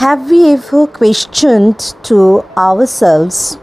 Have we ever questioned to ourselves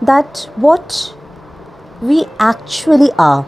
that what we actually are?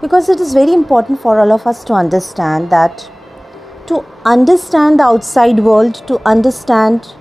Because it is very important for all of us to understand that to understand the outside world, to understand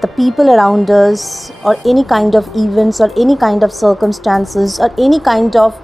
the people around us, or any kind of events, or any kind of circumstances, or any kind of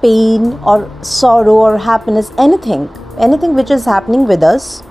pain, or sorrow, or happiness, anything, anything which is happening with us,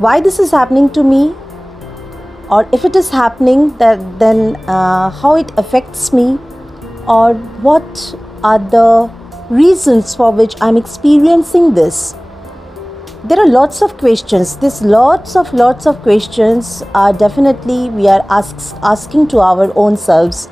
why this is happening to me, or if it is happening, that then uh, how it affects me, or what are the reasons for which I'm experiencing this? There are lots of questions. This lots of lots of questions are definitely we are ask, asking to our own selves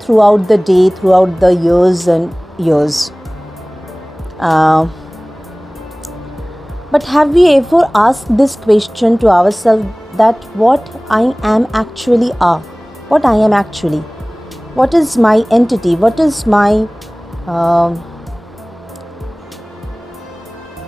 throughout the day throughout the years and years. Uh, but have we ever asked this question to ourselves that what i am actually are what i am actually what is my entity what is my uh,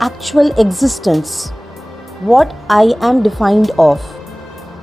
actual existence, what I am defined of.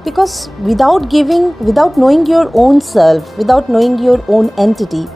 Because without giving, without knowing your own self, without knowing your own entity,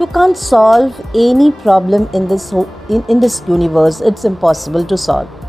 you can't solve any problem in this in, in this universe. It's impossible to solve.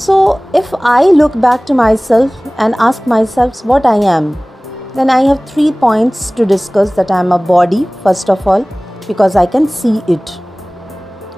So if I look back to myself and ask myself what I am, then I have three points to discuss that I am a body, first of all, because I can see it.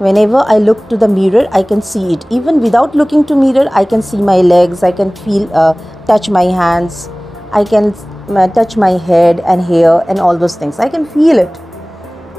Whenever i look to the mirror i can see it. Even without looking to mirror i can see my legs i can feel uh, touch my hands i can uh, touch my head and hair and all those things. I can feel it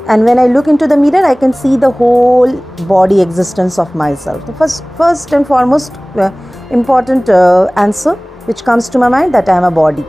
and when i look into the mirror i can see the whole body existence of myself. The first first and foremost uh, important uh, answer which comes to my mind that i am a body.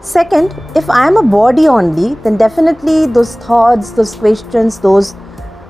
Second if i am a body only then definitely those thoughts those questions those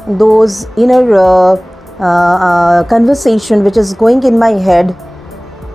those inner uh, uh, uh, conversation which is going in my head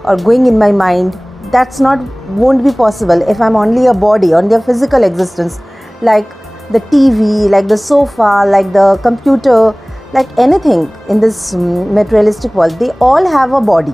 or going in my mind that's not won't be possible if i'm only a body only a physical existence. Like the tv like the sofa like the computer like anything in this materialistic world they all have a body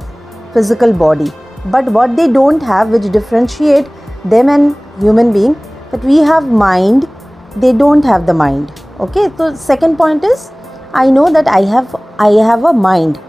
physical body. But what they don't have which differentiate them and human being that we have mind they don't have the mind. Okay so second point is i know that i have i have a mind.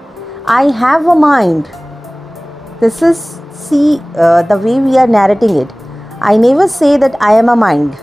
I have a mind. This is see uh, the way we are narrating it. I never say that i am a mind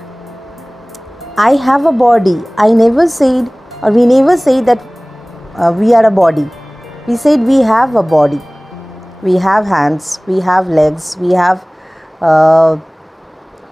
i have a body i never said or we never say that uh, we are a body we said we have a body we have hands we have legs we have uh,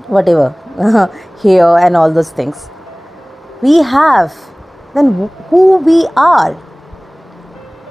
whatever hair and all those things we have, then who we are.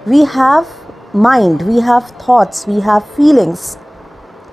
We have mind, we have thoughts, we have feelings.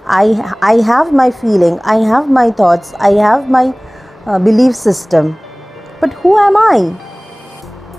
I, I have my feeling, I have my thoughts, I have my uh, belief system. But who am I?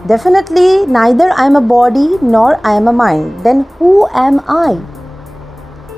Definitely, neither I am a body nor I am a mind. Then who am I?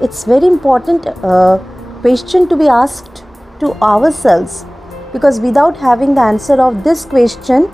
It's very important uh, question to be asked to ourselves because without having the answer of this question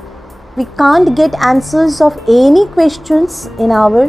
we can't get answers of any questions in our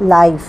life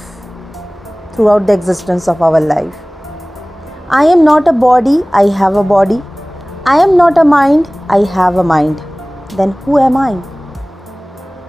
throughout the existence of our life i am not a body i have a body i am not a mind i have a mind then who am i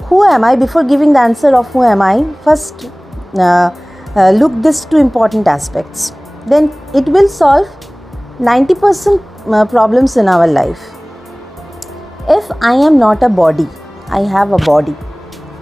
who am i before giving the answer of who am i first uh, uh, look this two important aspects then it will solve 90% uh, problems in our life. If I am not a body, I have a body.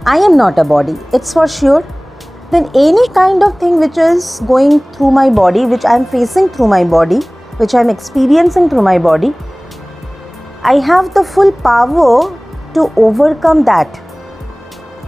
I am not a body, it's for sure. Then any kind of thing which is going through my body, which I am facing through my body, which I am experiencing through my body, I have the full power to overcome that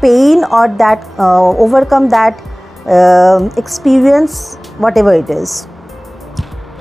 pain or that uh, overcome that uh, experience, whatever it is.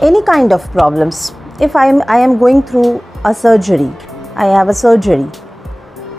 Any kind of problems if I am, I am going through a surgery, I have a surgery,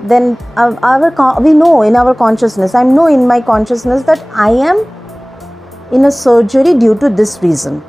then uh, our, we know in our consciousness, I know in my consciousness that I am in a surgery due to this reason.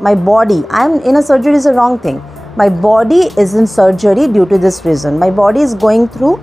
My body, I am in a surgery is a wrong thing. My body is in surgery due to this reason. My body is going through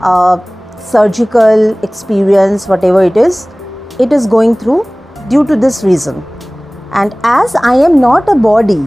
a surgical experience, whatever it is, it is going through due to this reason and as i am not a body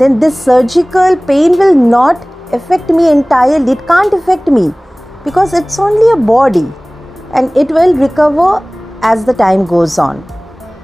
then this surgical pain will not affect me entirely it can't affect me because it's only a body and it will recover as the time goes on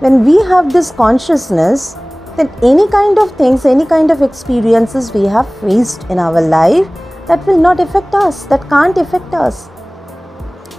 when we have this consciousness then any kind of things any kind of experiences we have faced in our life that will not affect us that can't affect us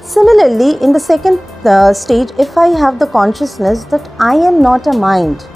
Similarly, in the second uh, stage, if I have the consciousness that I am not a mind,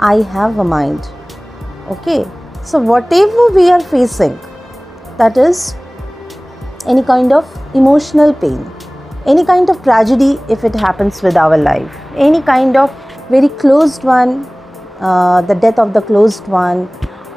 I have a mind. Okay, so whatever we are facing, that is any kind of emotional pain, any kind of tragedy if it happens with our life, any kind of very closed one, uh, the death of the closed one,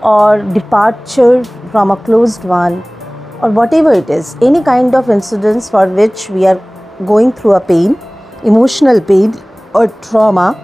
or departure from a closed one, or whatever it is, any kind of incidents for which we are going through a pain, emotional pain or trauma,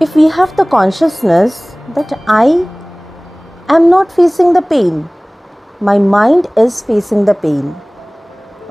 if we have the consciousness that I am not facing the pain, my mind is facing the pain.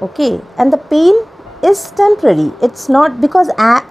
Okay, and the pain is temporary. It's not because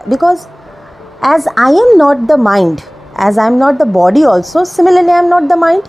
because as I am not the mind, as I am not the body also, similarly I am not the mind.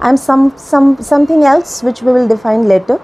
I'm some some something else which we will define later.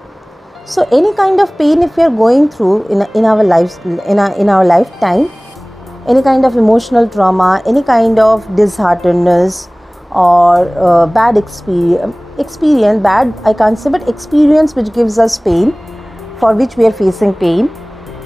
So any kind of pain if we are going through in, in our lives in our, in our lifetime any kind of emotional trauma any kind of disheartenedness or uh, bad experience experience bad i can't say but experience which gives us pain for which we are facing pain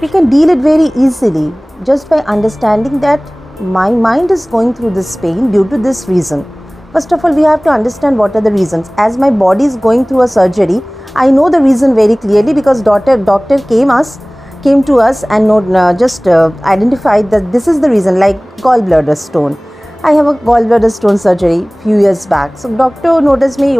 we can deal it very easily just by understanding that my mind is going through this pain due to this reason First of all, we have to understand what are the reasons. As my body is going through a surgery, I know the reason very clearly because doctor doctor came us came to us and just uh, identified that this is the reason, like gallbladder stone. I have a gallbladder stone surgery few years back. So doctor noticed me.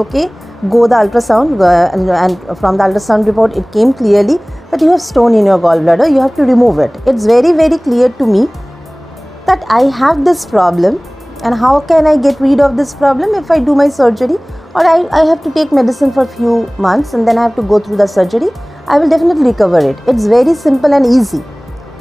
Okay, go the ultrasound uh, and, and from the ultrasound report, it came clearly that you have stone in your gallbladder. You have to remove it. It's very very clear to me that I have this problem and how can i get rid of this problem if i do my surgery or I, I have to take medicine for a few months and then i have to go through the surgery i will definitely recover it it's very simple and easy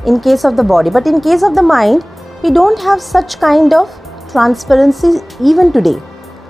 in case of the body but in case of the mind we don't have such kind of transparency even today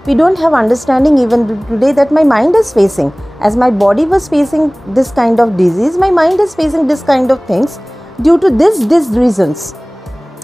we don't have understanding even today that my mind is facing. As my body was facing this kind of disease my mind is facing this kind of things due to this these reasons.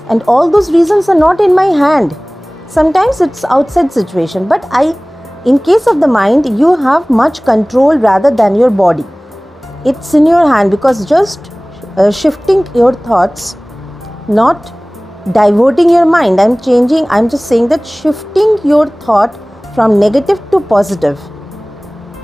And all those reasons are not in my hand. Sometimes it's outside situation but i in case of the mind you have much control rather than your body. It's in your hand because just uh, shifting your thoughts not diverting your mind. I'm changing i'm just saying that shifting your thought from negative to positive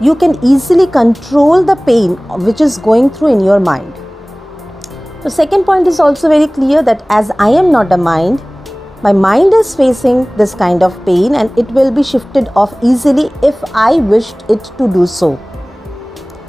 you can easily control the pain which is going through in your mind the second point is also very clear that as i am not a mind my mind is facing this kind of pain and it will be shifted off easily if I wished it to do so.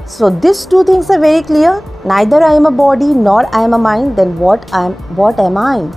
So these two things are very clear. Neither I am a body nor I am a mind. Then what I am? What am I?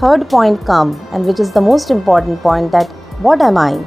Third point come and which is the most important point that what am I?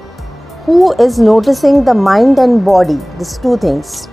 Who is noticing the mind and body? These two things.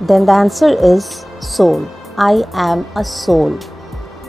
Then the answer is soul. I am a soul,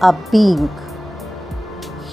a being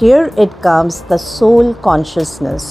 here it comes the soul consciousness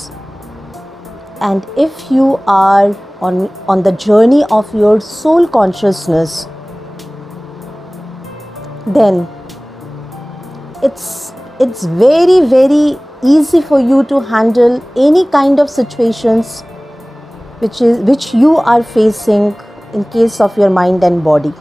and if you are on on the journey of your soul consciousness then it's it's very very easy for you to handle any kind of situations which is which you are facing in case of your mind and body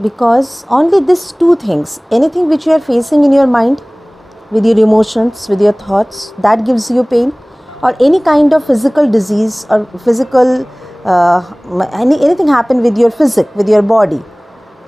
because only these two things anything which you are facing in your mind with your emotions, with your thoughts, that gives you pain, or any kind of physical disease or physical uh, any, anything happen with your physic, with your body.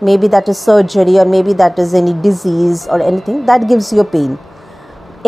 Maybe that is surgery, or maybe that is any disease or anything that gives you pain.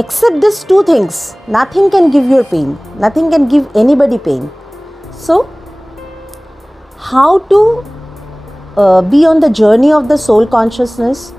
Except these two things, nothing can give you pain, nothing can give anybody pain. So, how to uh, be on the journey of the soul consciousness,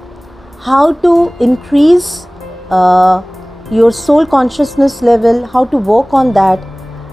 how to increase uh, your soul consciousness level, how to work on that,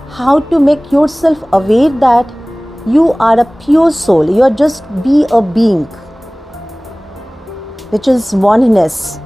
how to make yourself aware that you are a pure soul, you are just be a being. which is oneness.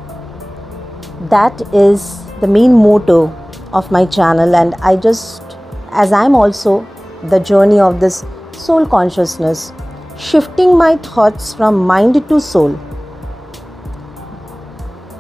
That is the main motto of my channel, and I just, as I'm also the journey of this soul consciousness, shifting my thoughts from mind to soul.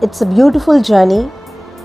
It's a beautiful journey,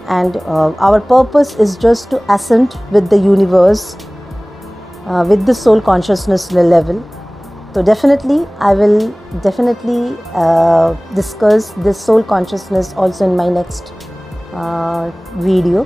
and uh, our purpose is just to ascend with the universe, uh, with the soul consciousness level so definitely i will definitely uh, discuss this soul consciousness also in my next video.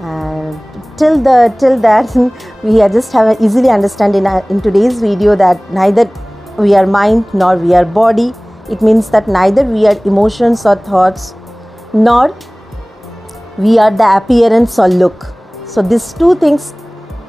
And till the till that we are just have easily understand in, uh, in today's video that neither we are mind nor we are body. It means that neither we are emotions or thoughts nor we are the appearance or look. So these two things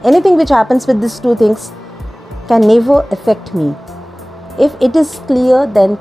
anything which happens with these two things can never affect me. If it is clear, then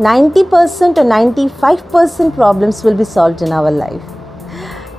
90% or 95% problems will be solved in our life.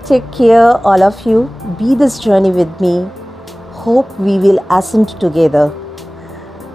Take care, all of you. Be this journey with me. Hope we will ascend together.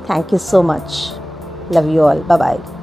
Thank you so much. Love you all. Bye bye.